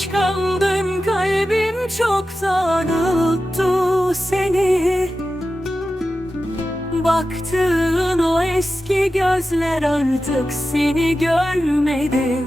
Geç kaldın kalbim çoktan unuttu seni. Baktığın o eski gözler artık seni görmedi.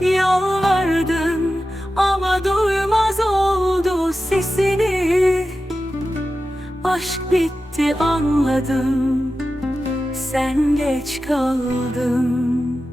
Yalvardın ama duymaz oldu sesini. Aşk bitti anladım. Sen geç kaldın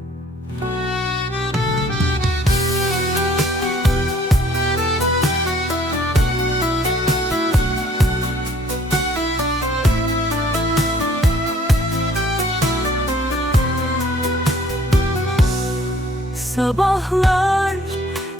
Sabahlar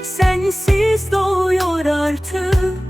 sensiz doğuyor artık.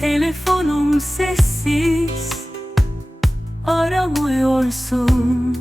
Telefonum sessiz Aramıyorsun.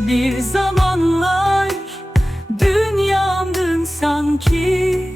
Bir zamanlar dünyamdın sanki.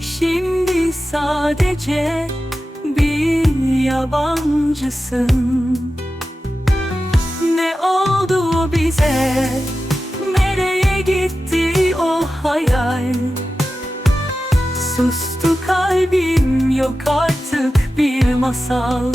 Şimdi sadece bir yabancısın oldu bize? Nereye gitti o hayal? Sustu kalbim yok artık bir masal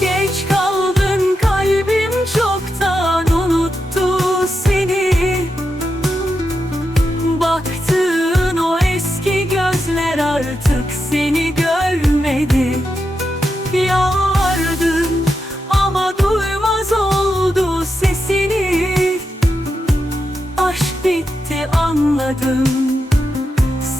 Geç kaldın kalbim çoktan unuttu seni Baktığın o eski gözler artık seni görmedi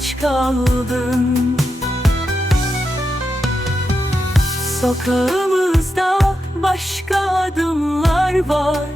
geç kaldın. Sokağımızda başka adımlar var.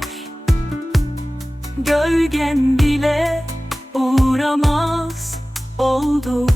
Gölgen bile uğramaz oldu.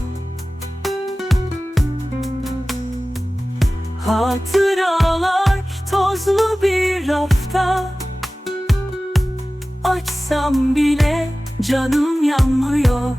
Hatıralar tozlu bir rafta. Açsam bile canım yanmıyor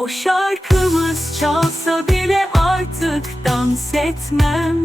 O şarkımız çalsa bile artık dans etmem.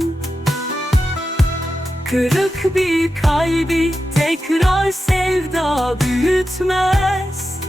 Kırık bir kalbi tekrar sevda büyütmez.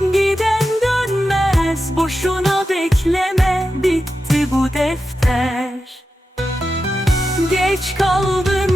Giden dönmez boşuna bekleme bitti bu defter. Geç kaldın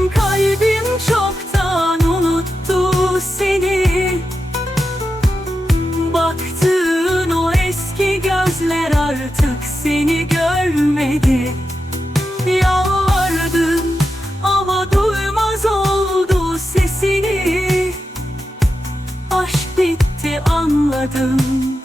bitti anladım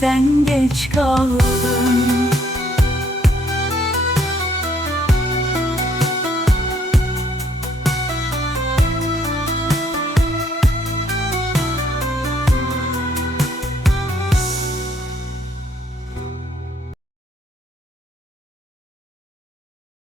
Sen geç kaldın